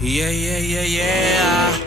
Yeah, yeah, yeah, yeah.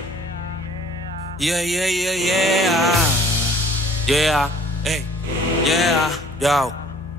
Yeah, yeah, yeah, yeah. Yeah, hey, yeah, yo.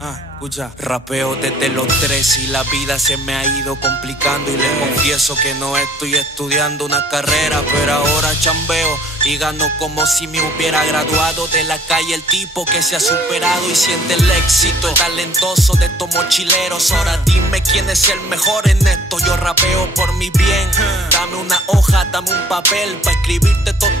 Ah, escucha, rapeo desde los tres y la vida se me ha ido complicando y le confieso que no estoy estudiando una carrera, pero ahora chambeo y gano como si me hubiera graduado de la calle. El tipo que se ha superado y siente el éxito. Talentoso de estos mochileros. Ahora dime quién es el mejor en esto, yo rapeo por mi bien. Dame una hoja, dame un papel. Para escribirte todos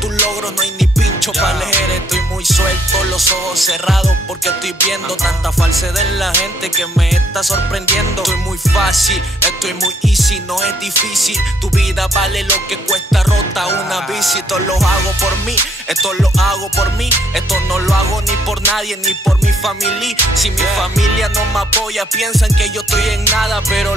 tus logros, no hay ni pincho. Para leer, estoy suelto, los ojos cerrados porque estoy viendo tanta falsedad en la gente que me está sorprendiendo. Estoy muy fácil, estoy muy easy, no es difícil. Tu vida vale lo que cuesta rota una bici, esto lo hago por mí, esto lo hago por mí, esto no lo hago ni por nadie ni por mi familia. Si mi familia no me apoya, piensan que yo estoy en nada, pero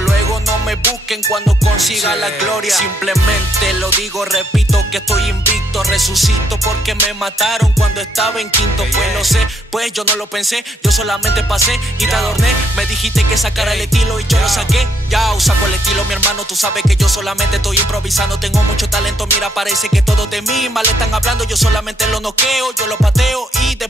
luego no me busquen cuando consiga la gloria. Simplemente lo digo, repito que estoy invicto, resucito porque me mataron cuando estaba en quinto. Pues no sé, pues yo no lo pensé, yo solamente pasé y te adorné. Me dijiste que sacara el estilo y yo lo saqué. Ya saco el estilo, mi hermano, tú sabes que yo solamente estoy improvisando. Tengo mucho talento, mira, parece que todos de mí mal están hablando. Yo solamente lo noqueo, yo lo pateo y de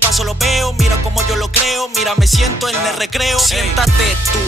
paso lo veo. Mira como yo lo creo, mira, me siento en el recreo. Siéntate tú.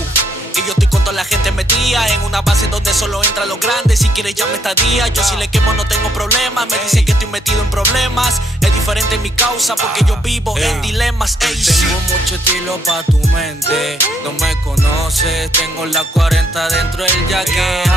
Y yo estoy con toda la gente metida en una base donde solo entran los grandes. Si quieres llame esta día, yo si le quemo no tengo problemas. Me dicen que estoy metido en problemas. Es diferente mi causa porque yo vivo en dilemas. Ey, tengo mucho estilo pa' tu mente. No me conoces, tengo la 40 dentro del jaque.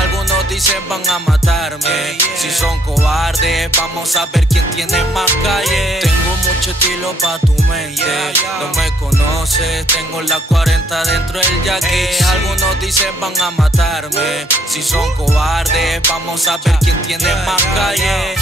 Algunos dicen van a matarme. Si son cobardes, vamos a ver quién tiene más calle. Tengo mucho estilo pa' tu mente. No me conoces, tengo la 40 dentro del jaque. Algunos dicen van a matarme. Si son cobardes, vamos a ver quién tiene más calle.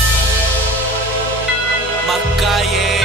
Más calle.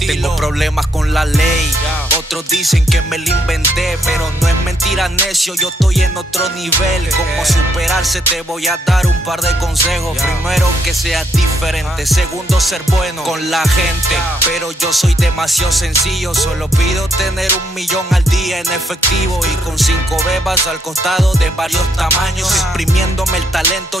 Tengo problemas con la ley. Otros dicen que me lo inventé, pero no es mentira, necio. Yo estoy en otro nivel. Como superarse, te voy a dar un par de consejos. Primero, que seas diferente. Segundo, ser bueno con la gente. Pero yo soy demasiado sencillo. Solo pido tener un millón al día en efectivo y con cinco bebas al costado de varios tamaños. Exprimiéndome el talento,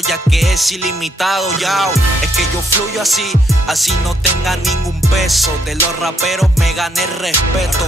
ya que es ilimitado. Ya, es que yo fluyo así, así no tenga ningún peso. De los raperos me gané respeto.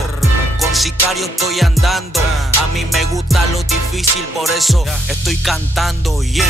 Con sicario estoy andando. A mí me gusta lo difícil, por eso estoy cantando. Yeah.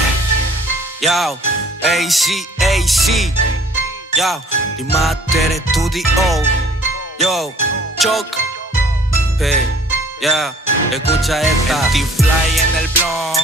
Yo, AC, AC. Yo, the Master Studio. Yo, Choc. Hey, yeah. Escucha esta. T-Fly en el blog.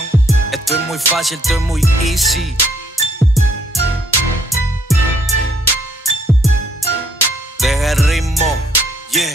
Esto es muy fácil, esto es muy easy. Yeah.